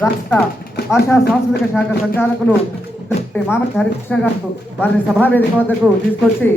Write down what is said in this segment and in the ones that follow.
రాష్ట్ర భాషా సాంస్కృతిక శాఖ సంచాలకులు మామక హరికృష్ణ గారు వారిని సభావేదిక వద్దకు తీసుకొచ్చి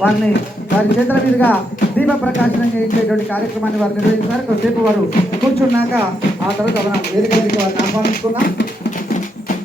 వారిని వారి చేతుల మీదుగా దీప ప్రకాశనం చేయించేటువంటి కార్యక్రమాన్ని వారు నిర్వహించారు. కొద్దిసేపు వారు కూర్చున్నాక ఆ తర్వాత మనం వేదిక వారిని ఆహ్వానించుకున్నాం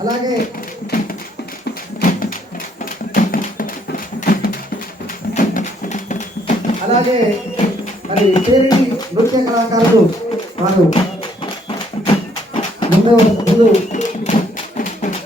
అలాగే అలాగే మరి పేరు నృత్య కళాకారులు వారు ముందు ముందు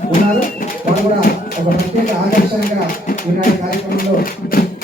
ఉన్నారు. వారు కూడా ఒక ప్రత్యేక ఆకర్షణగా ఈనాటి కార్యక్రమంలో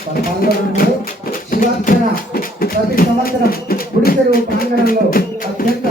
పాల్గొన్నారు శివార్చన ప్రతి సంవత్సరం గుడి తెరువు ప్రాంగణంలో అత్యంత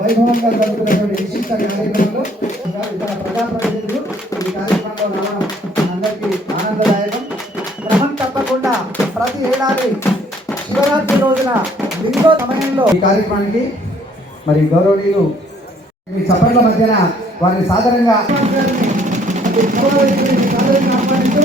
వైభవంగా జరుగుతున్నటువంటి విశిష్ట కార్యక్రమంలో ఇంకా ఇతర ప్రజాప్రతినిధులు ఈ కార్యక్రమంలో రావడం అందరికీ ఆనందదాయకం. క్రమం తప్పకుండా ప్రతి ఏడాది శివరాత్రి రోజున లింగో సమయంలో ఈ కార్యక్రమానికి మరి గౌరవనీయులు మీ చప్పట్ల మధ్యన వారిని సాధారణంగా సాధారణంగా ఆహ్వానిస్తూ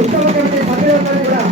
ఉత్తమ కమిటీ సభ్యులందరినీ కూడా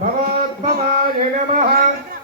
भगवत्माय नमः।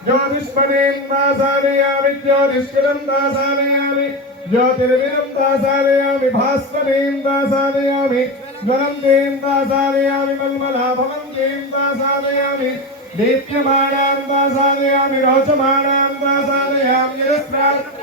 ज्योतिष्पतिं दासानयामि ज्योतिष्किरं दासानयामि ज्योतिर्वीरं दासानयामि भास्वतीं दासानयामि ज्वलन्तीं दासानयामि मल्मलाभवन्तीं दासानयामि दीप्यमाणां दासानयामि रोचमाणां दासानयामि यस्त्रात्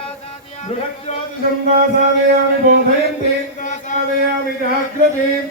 దాసానయామి మల్మలాభవం జీం దాసానయామి దీప్యమాణాం దాసానయామి రోచమాణాం దాసానయామి యస్త్రాత్ బృహజ్యోతిషం దాసాదయామి బోధయంతీం దాసాదయామి జాగ్రతీం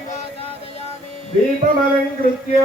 దీపమలంకృత్య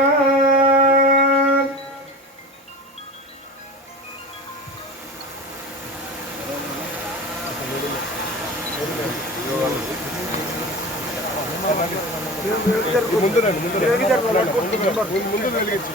ముందు రండి ముందు రండి ముందు వెలిగించి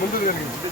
ముందు వెలిగించి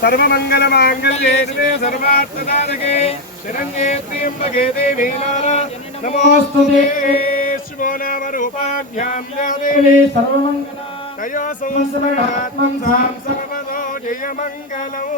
సర్వమంగళమాంగళ్యే శివే సర్వార్థదారకే శరణ్యే త్ర్యంబకే దేవీ నారా నమోస్తుతే శివో నామ రూపాభ్యాం దేవీ. సర్వమంగళ. తయో సంస్మరణాత్మం సాం సర్వదో జయమంగళం.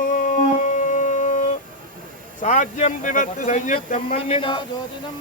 సాధ్యం దివత్ సంయుక్తం మన్నినా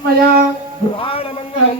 మయా. పురాణమంగళం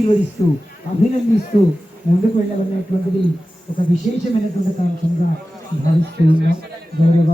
ఆశీర్వదిస్తూ అభినందిస్తూ ముందుకు వెళ్ళాలనేటువంటిది ఒక విశేషమైనటువంటి అంశంగా భావిస్తూ ఉన్నాం. గౌరవ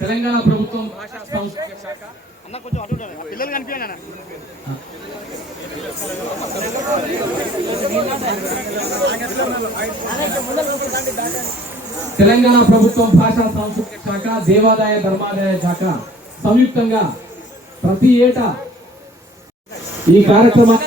తెలంగాణ ప్రభుత్వం భాషా సంస్కృతి శాఖ. తెలంగాణ ప్రభుత్వం భాషా సాంస్కృతిక శాఖ దేవాదాయ ధర్మాదాయ శాఖ సంయుక్తంగా ప్రతి ఏటా ఈ కార్యక్రమం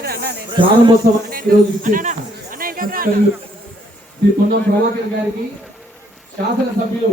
ప్రారంభోత్సవం ఈరోజు శ్రీ పొన్నం ప్రభాకర్ గారికి శాసనసభ్యులు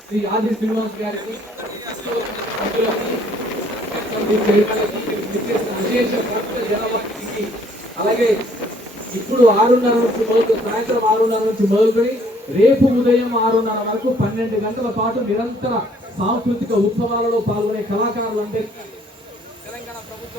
శ్రీ ఆది శ్రీనివాస్ గారికి విశేష అలాగే ఇప్పుడు ఆరున్నర నుంచి మొదలు సాయంత్రం ఆరున్నర నుంచి మొదలుకొని రేపు ఉదయం ఆరున్నర వరకు పన్నెండు గంటల పాటు నిరంతర సాంస్కృతిక ఉత్సవాలలో పాల్గొనే కళాకారులు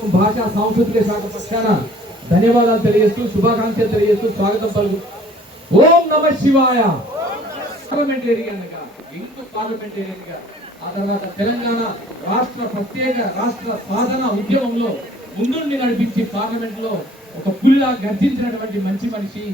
భాషా సాంస్కృతిక శాఖ పక్షాన ధన్యవాదాలు తెలియజేస్తూ శుభాకాంక్షలు తెలియజేస్తూ స్వాగతం పలుకు. ఓం నమ శివాయ. పార్లమెంటేరియన్గా హిందూ ఆ తర్వాత తెలంగాణ రాష్ట్ర ప్రత్యేక రాష్ట్ర సాధన ఉద్యమంలో ముందుండి నడిపించి పార్లమెంట్లో ఒక పుల్లా గర్జించినటువంటి మంచి మనిషి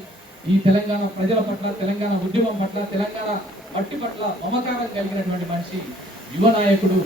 ఈ తెలంగాణ ప్రజల పట్ల తెలంగాణ ఉద్యమం పట్ల తెలంగాణ మట్టి పట్ల మమకారం కలిగినటువంటి మనిషి యువ నాయకుడు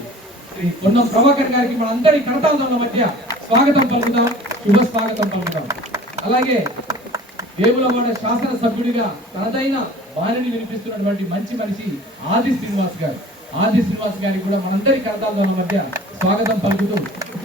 శ్రీ పొన్నం ప్రభాకర్ గారికి మనందరి కడతాందాల మధ్య స్వాగతం పలుకుదాం శుభ స్వాగతం పలుకుదాం అలాగే దేవులవాడ శాసనసభ్యుడిగా తనదైన బాణిని వినిపిస్తున్నటువంటి మంచి మనిషి ఆది శ్రీనివాస్ గారు. ఆది శ్రీనివాస్ గారికి కూడా మనందరి కరతాల మధ్య స్వాగతం పలుకుతూ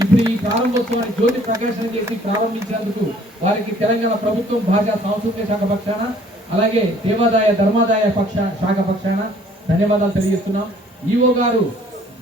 ఇప్పుడు ఈ ప్రారంభోత్సవాన్ని జ్యోతి ప్రకాశనం చేసి ప్రారంభించినందుకు వారికి తెలంగాణ ప్రభుత్వం భాషా సాంస్కృతిక శాఖ పక్షాన అలాగే దేవాదాయ ధర్మాదాయ పక్ష శాఖ పక్షాన ధన్యవాదాలు తెలియజేస్తున్నాం. ఈఓ గారు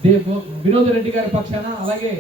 వినోద్ రెడ్డి గారి పక్షాన అలాగే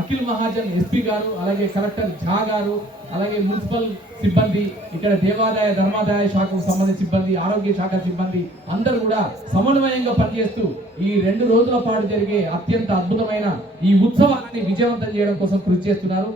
అఖిల్ మహాజన్ ఎస్పీ గారు అలాగే కలెక్టర్ ఝా గారు అలాగే మున్సిపల్ సిబ్బంది ఇక్కడ దేవాదాయ ధర్మాదాయ శాఖకు సంబంధించిన సిబ్బంది ఆరోగ్య శాఖ సిబ్బంది అందరూ కూడా సమన్వయంగా పనిచేస్తూ ఈ రెండు రోజుల పాటు జరిగే అత్యంత అద్భుతమైన ఈ ఉత్సవాన్ని విజయవంతం చేయడం కోసం కృషి చేస్తున్నారు.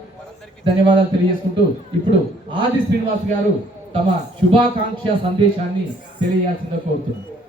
ధన్యవాదాలు తెలియజేసుకుంటూ ఇప్పుడు ఆది శ్రీనివాస్ గారు తమ శుభాకాంక్ష సందేశాన్ని తెలియజేయాల్సిందిగా కోరుతున్నారు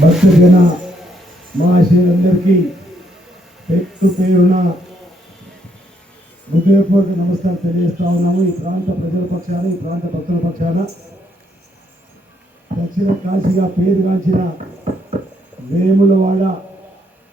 భక్తజన మహాశయులందరికీ పేరు పేరున హృదయపూర్వక నమస్కారం తెలియజేస్తా ఉన్నాము. ఈ ప్రాంత ప్రజల పక్షాన ఈ ప్రాంత భక్తుల పక్షాన. దక్షిణ కాశీగా పేరుగాంచిన వేములవాడ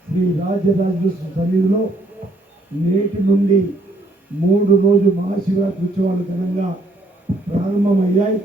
శ్రీ రాజ్యరాజేశ్వర సన్నిధిలో నేటి నుండి మూడు రోజు మహాశివరాత్రి ఉత్సవాలు ఘనంగా ప్రారంభమయ్యాయి.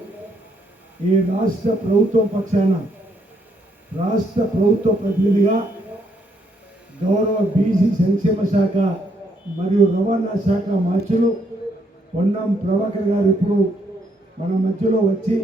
ఈ రాష్ట్ర ప్రభుత్వం పక్షాన రాష్ట్ర ప్రభుత్వ ప్రతినిధిగా గౌరవ బీసీ సంక్షేమ శాఖ మరియు రవాణా శాఖ మంత్రులు పొన్నం ప్రభాకర్ గారు ఇప్పుడు మన మధ్యలో వచ్చి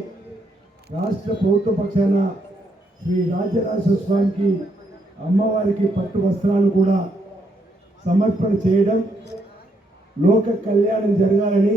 రాష్ట్ర ప్రభుత్వ పక్షాన శ్రీ రాజరాజేశ్వర స్వామికి అమ్మవారికి పట్టు వస్త్రాలు కూడా సమర్పణ చేయడం లోక కళ్యాణం జరగాలని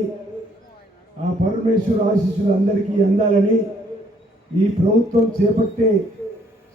ఆ పరమేశ్వరు ఆశీస్సులు అందరికీ అందాలని ఈ ప్రభుత్వం చేపట్టే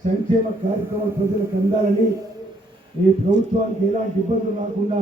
సంక్షేమ కార్యక్రమాలు ప్రజలకు అందాలని ఈ ప్రభుత్వానికి ఎలాంటి ఇబ్బందులు రాకుండా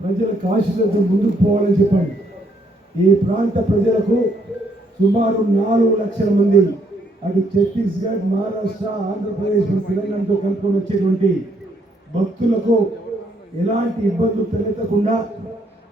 ప్రజలకు ఆశీర్వదించి ముందుకు పోవాలని చెప్పండి. ఈ ప్రాంత ప్రజలకు సుమారు నాలుగు లక్షల మంది అటు ఛత్తీస్గఢ్ మహారాష్ట్ర ఆంధ్రప్రదేశ్ తెలంగాణతో కలుపుకొని వచ్చేటువంటి భక్తులకు ఎలాంటి ఇబ్బందులు తలెత్తకుండా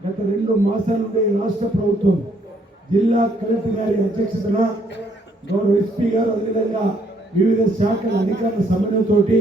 గత రెండు మాసాల నుండి రాష్ట్ర ప్రభుత్వం జిల్లా కలెక్టర్ గారి అధ్యక్షతన గౌరవ ఎస్పీ గారు అదేవిధంగా వివిధ శాఖల అధికారుల సమన్వయంతోటి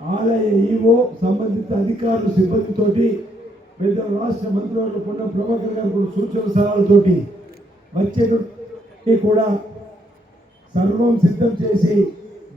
ఆలయ ఈవో సంబంధిత అధికారుల సిబ్బందితోటి పెద్ద రాష్ట్ర మంత్రివర్గ పొన్న ప్రభాకర్ గారు కూడా సూచన సలహాలతోటి వచ్చేటువంటి కూడా సర్వం సిద్ధం చేసి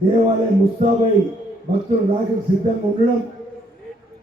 దేవాలయం ముస్తాబై భక్తులు రాకకు సిద్ధంగా ఉండడం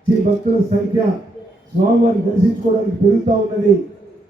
ఈ భక్తుల సంఖ్య స్వామివారిని దర్శించుకోవడానికి పెరుగుతూ ఉన్నది.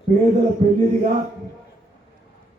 పేదల పెళ్ళిదిగా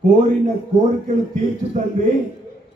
కోరిన కోరికలు తీర్చు తండ్రి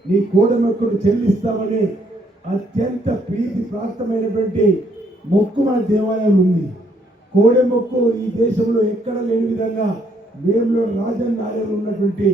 నీ కోడమొక్కుడు చెల్లిస్తామని అత్యంత ప్రీతి ప్రాప్తమైనటువంటి మొక్కు మన దేవాలయం ఉంది. కోడె మొక్కు ఈ దేశంలో ఎక్కడ లేని విధంగా వేములో రాజన్న ఆలయంలో ఉన్నటువంటి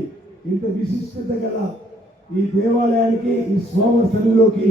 ఇంత విశిష్టత గల ఈ దేవాలయానికి ఈ స్వామి సన్నిధిలోకి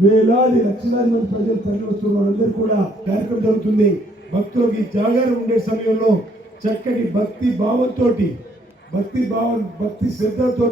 వేలాది లక్షలాది మంది ప్రజలు తరలి వస్తున్న కూడా కార్యక్రమం జరుగుతుంది. భక్తులకి జాగారం ఉండే సమయంలో చక్కటి భక్తి భావంతో భక్తి భావం భక్తి శ్రద్ధతో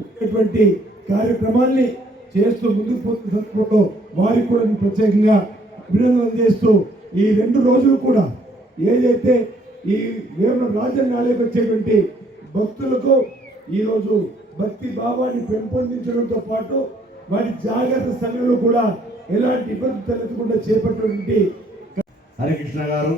ఉండేటువంటి కార్యక్రమాన్ని చేస్తూ ముందుకు పోతున్న సందర్భంలో వారికి కూడా నేను ప్రత్యేకంగా అభినందనలు చేస్తూ ఈ రెండు రోజులు కూడా ఏదైతే ఈ వేమన రాజ్యాంగ ఆలయకు వచ్చేటువంటి భక్తులకు ఈరోజు భక్తి భావాన్ని పెంపొందించడంతో పాటు వారి జాగ్రత్త సమయంలో కూడా ఎలాంటి ఇబ్బంది తలెత్తకుండా చేపట్టినటువంటి హరికృష్ణ గారు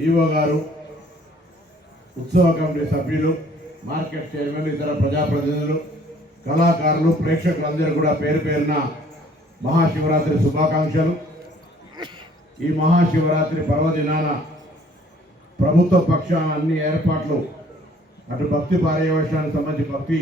ఈవో గారు ఉత్సవ కమిటీ సభ్యులు మార్కెట్ చైర్మన్ ఇతర ప్రజాప్రతినిధులు కళాకారులు ప్రేక్షకులందరూ కూడా పేరు పేరున మహాశివరాత్రి శుభాకాంక్షలు ఈ మహాశివరాత్రి పర్వదినాన ప్రభుత్వ పక్షాన అన్ని ఏర్పాట్లు అటు భక్తి పర్యవేక్షణకు సంబంధించి భక్తి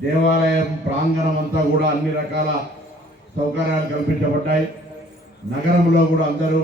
దేవాలయం ప్రాంగణం అంతా కూడా అన్ని రకాల సౌకర్యాలు కల్పించబడ్డాయి నగరంలో కూడా అందరూ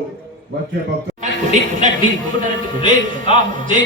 వచ్చే భక్తులు జై